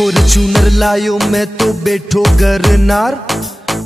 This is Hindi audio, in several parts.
फॉर्चूनर लायो मैं तो बैठो गरनार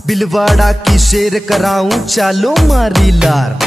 बिलवाड़ा की शेर कराऊं चालो मारी लार।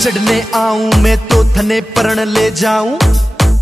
चढ़ने आऊँ, मैं तो थने परण ले जाऊँ।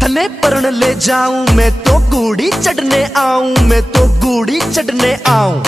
थने परण ले जाऊँ, मैं तो गुड़ी चढ़ने आऊँ, मैं तो गुड़ी चढ़ने आऊँ।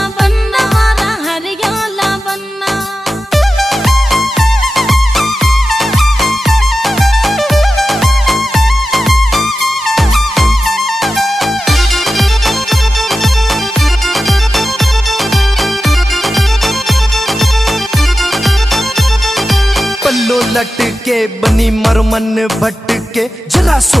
ये बनी मरमन भटके। जरा सो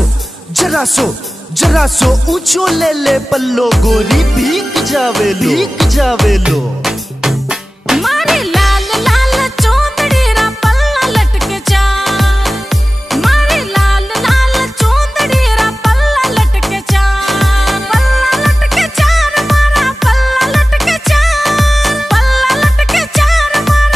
जरा सो जरा सो, ऊंचो ले ले पल्लो, गोरी भीग जावे भीग जावे लो।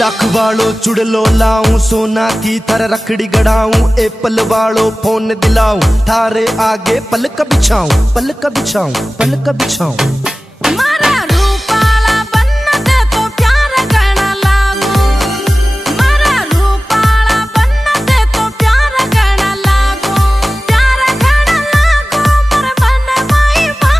लख वालों चुड़लो लाऊं, सोना की थर रखड़ी गड़ाऊं, एप्पल वालो फ़ोन दिलाऊं, थारे आगे पलक बिछाऊं पलक बिछाऊं पलक बिछाऊं।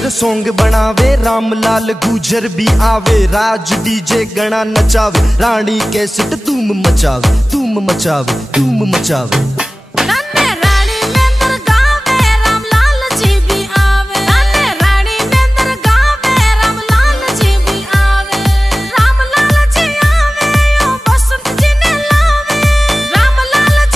गुजर सोंग बनावे राम लाल गुजर भी आवे, राज डीजे गणा नचावे, रानी के सिट धूम मचावे धूम मचावे धूम मचावे।